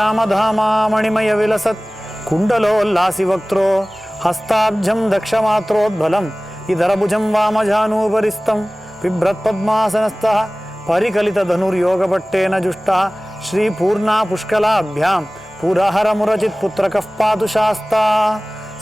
మూదశ్యామధామామణిమయ విలసత్ కుండలోల్లాసి వక్త్రో హస్తాబ్జం దక్షమాత్రోద్బలం ఇదరభుజం వామజానూపరిస్తం బిభ్రత్పద్మాసనస్థ పరికలితధనుర్యోగపట్టేన జుష్ట శ్రీపూర్ణా పుష్కలాభ్యాం పురహరమురచిత్ పుత్రకః పాతు శాస్తా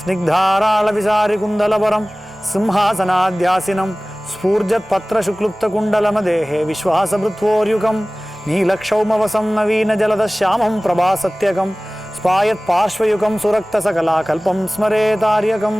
స్నిగ్ధారాళ విసారికుందలవరం సింహాసనాధ్యాసినం స్ఫూర్జత్పత్రశుక్లుప్తకుండలమదేహే విశ్వాసభృత్వోర్యుకం नीलक्षौमवसं नवीनजलदश्यामं प्रभासत्यकं स्पायत्पार्श्वयुगं सुरक्तसकलाकल्पं स्मरेतार्यकं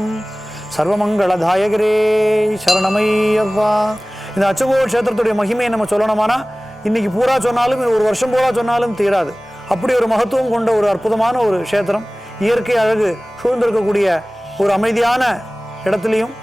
சர்வமங்களதாயகரே சரணமையவ்வா இந்த அச்சகோல் க்ஷேத்திரத்துடைய மகிமையை நம்ம சொல்லணுமானா இன்னைக்கு பூரா சொன்னாலும் இது ஒரு வருஷம் பூரா சொன்னாலும் தீராது அப்படி ஒரு மகத்துவம் கொண்ட ஒரு அற்புதமான ஒரு க்ஷேத்திரம் இயற்கை அழகு சூழ்ந்திருக்கக்கூடிய ஒரு அமைதியான இடத்துலையும்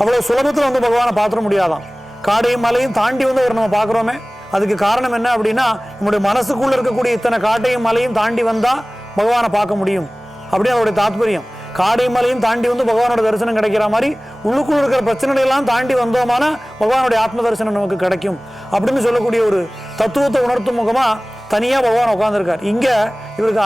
அவ்வளோ சுலபத்தில் வந்து பகவானை பார்த்துட முடியாதாம் காடையும் மலையும் தாண்டி வந்து அவர் நம்ம பார்க்குறோமே அதுக்கு காரணம் என்ன அப்படின்னா நம்முடைய மனசுக்குள்ளே இருக்கக்கூடிய இத்தனை காட்டையும் மலையும் தாண்டி வந்தால் பகவானை பார்க்க முடியும். அப்படின்னு அவருடைய தாத்பரியம். காடையும் மலையும் தாண்டி வந்து பகவானோட தரிசனம் கிடைக்கிற மாதிரி உள்ளுக்குள்ள இருக்கிற பிரச்சனைகளெல்லாம் தாண்டி வந்தோமானா பகவானுடைய ஆத்ம தரிசனம் நமக்கு கிடைக்கும். அப்படின்னு சொல்லக்கூடிய ஒரு தத்துவத்தை உணர்த்தும் முகமாக தனியாக பகவான் உட்காந்துருக்கார் இங்கே இவருக்கு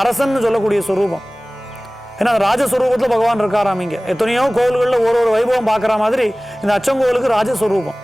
அரசன் சொல்லக்கூடிய ஸ்வரூபம் ஏன்னா அந்த ராஜஸ்வரூபத்தில் பகவான் இருக்காராம் இங்கே. எத்தனையோ கோவில்களில் ஒரு ஒரு வைபவம் பார்க்குற மாதிரி இந்த அச்சங்கோவிலுக்கு ராஜஸ்வரூபம்.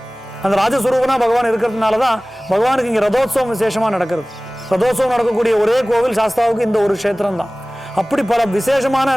அந்த ராஜஸ்வரூபனா பகவான் இருக்கிறதுனால தான் பகவானுக்கு இங்கே ரதோத்சவம் விசேஷமாக நடக்கிறது. ரதோத்சவம் நடக்கக்கூடிய ஒரே கோவில் சாஸ்தாவுக்கு இந்த ஒரு க்ஷேத்திரம் தான் அப்படி பல விசேஷமான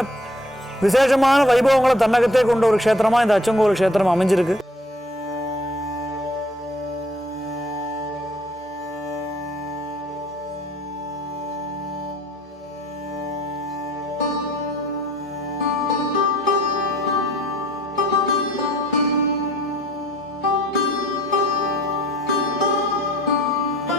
விசேஷமான வைபவங்களை தன்னகத்தே கொண்ட ஒரு க்ஷேத்திரமா இந்த அச்சங்கோவில் க்ஷேத்திரம் அமைஞ்சிருக்கு.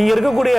இங்கே இருக்கக்கூடிய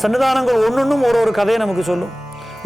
சன்னிதானங்கள் ஒன்னொன்னும் ஒரு ஒரு கதையை நமக்கு சொல்லும்.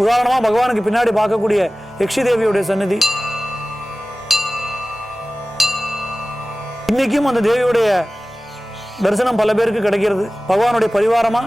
உதாரணமா பகவானுக்கு பின்னாடி பார்க்கக்கூடிய யக்ஷி தேவியுடைய சன்னதி இன்னைக்கும் அந்த தேவியுடைய தரிசனம் பல பேருக்கு கிடைக்கிறது. பகவானுடைய பரிவாரமா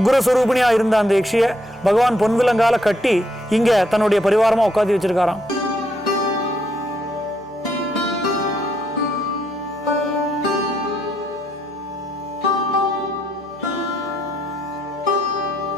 உக்ரஸ்வரூபிணியா இருந்த அந்த யக்ஷியை பகவான் பொன்விலங்கால கட்டி இங்கே தன்னுடைய பரிவாரமா உட்காந்து வச்சிருக்காராம்.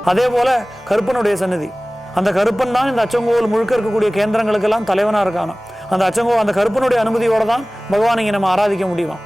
அதே போல கருப்பனுடைய சன்னதி அந்த கருப்பன் தான் இந்த அச்சங்கோவில் முழுக்க இருக்கக்கூடிய கேந்திரங்களுக்கெல்லாம் தலைவனாக இருக்கானா அந்த அச்சங்கோ அந்த கருப்பனுடைய அனுமதியோடு தான் பகவானை நம்ம ஆராதிக்க முடியுமா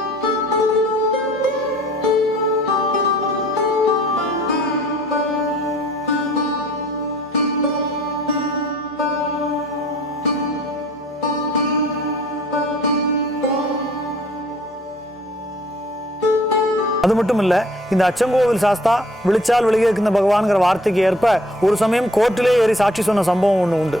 அது மட்டும் இல்ல இந்த அச்சங்கோவில் சாஸ்தா விழிச்சால் விலகிருக்கின்ற பகவான்கிற வார்த்தைக்கு ஏற்ப ஒரு சமயம் கோர்ட்டிலே ஏறி சாட்சி சொன்ன சம்பவம் ஒன்று உண்டு.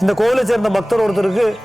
இந்த கோவிலை சேர்ந்த பக்தர் ஒருத்தருக்கு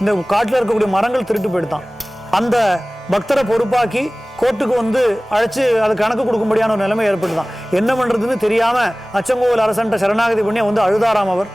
இந்த காட்டில் இருக்கக்கூடிய மரங்கள் திருட்டு போயிடுதான். அந்த பக்தரை பொறுப்பாக்கி கோர்ட்டுக்கு வந்து அழைச்சு அது கணக்கு கொடுக்கும்படியான ஒரு நிலைமை ஏற்பட்டுதான். என்ன பண்றதுன்னு தெரியாம அச்சங்கோவில் அரசன்ட்ட சரணாகதி பண்ணி வந்து அழுதாராம் அவர்.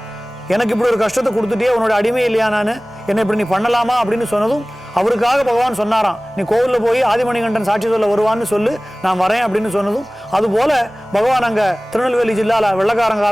எனக்கு இப்படி ஒரு கஷ்டத்தை கொடுத்துட்டே உன்னோட அடிமை இல்லையா நான்? என்ன இப்படி நீ பண்ணலாமா அப்படின்னு சொன்னதும் அவருக்காக பகவான் சொன்னாராம் நீ கோவிலில் போய் ஆதிமணிகண்டன் சாட்சி சொல்ல வருவான்னு சொல்லு நான் வரேன் அப்படின்னு சொன்னதும் அதுபோல பகவான் அங்கே திருநெல்வேலி ஜில்லால வெள்ளக்காரன்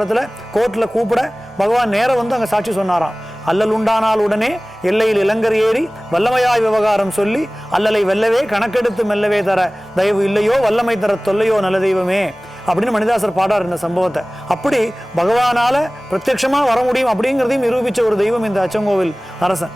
கோர்ட்டில் கூப்பிட பகவான் நேரம் வந்து அங்கே சாட்சி சொன்னாராம். அல்லல் உண்டானால் உடனே எல்லையில் இளங்கர் ஏறி வல்லமையாய் விவகாரம் சொல்லி அல்லலை வெல்லவே கணக்கெடுத்து மெல்லவே தர தயவு இல்லையோ வல்லமை தர தொல்லையோ நல்ல தெய்வமே அப்படின்னு மணிதாசர் பாடார் இந்த சம்பவத்தை. அப்படி பகவானால பிரத்யட்சமாக வர முடியும் அப்படிங்கிறதையும் நிரூபித்த ஒரு தெய்வம் இந்த அச்சங்கோவில் அரசன்.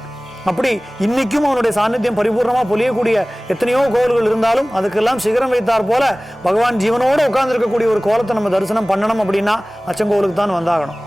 அப்படி இன்னைக்கும் அவனுடைய சாநித்தியம் பரிபூர்ணமா பொழியக்கூடிய எத்தனையோ கோவில்கள் இருந்தாலும் அதுக்கெல்லாம் சிகரம் வைத்தார் போல பகவான் ஜீவனோடு உட்கார்ந்து இருக்கக்கூடிய ஒரு கோலத்தை நம்ம தரிசனம் பண்ணணும் அப்படின்னா அச்சங்கோவிலுக்கு தான் வந்தாகணும்.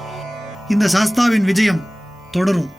இந்த சாஸ்தாவின் விஜயம் தொடரும்.